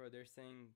bro, they're saying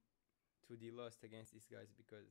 2D lost against these guys because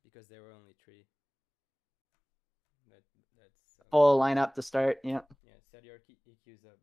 because there were only three. That that's uh, Full lineup to start. Yeah. yeah. Set your EQs up,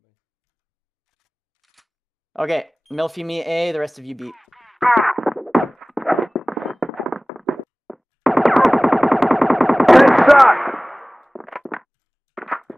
but Okay. Milfie me A. The rest of you B. Never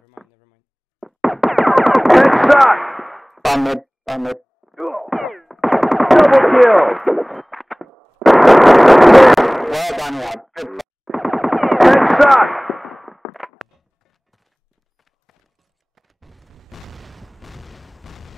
mind, never mind. Good shot. Bomb mid. Bomb mid. Double kill. Well done, Rod. Good. Good shot.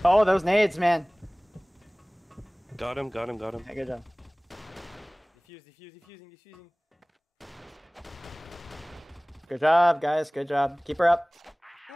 Oh, those nades, man. Got him, got him, got him. Yeah, good job. Diffuse, diffuse, diffusing, diffusing. Good job, guys. Good job. Keep her up.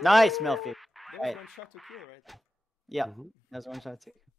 Nice, Milfie. There was Right. one shot to kill, right? Yeah. Mhm. That's one shot too. Smoking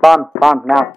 Bomb. Bomb now.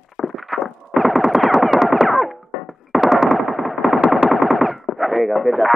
There you go. Good job.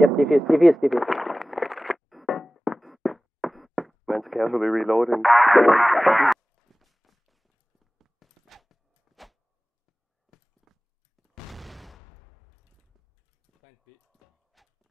Yep. Defuse. Defuse. Defuse. Man's casually reloading. Plant B.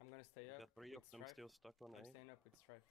I'm gonna stay up. Got three of them Strife. still stuck on I'm A. staying up with Strife.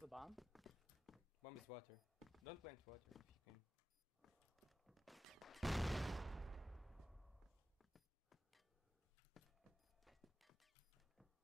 The bomb. Bomb is water. Don't plant water if you can.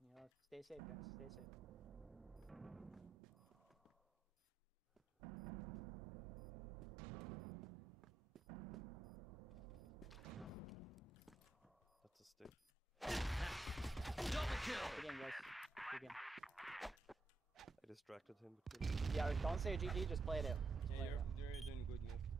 You know, stay safe, guys. Stay safe. That's a stick. Good game, guys. Good game. I distracted him. But. Yeah, don't say GG. Just play it out. Just Yeah, play it you're doing out.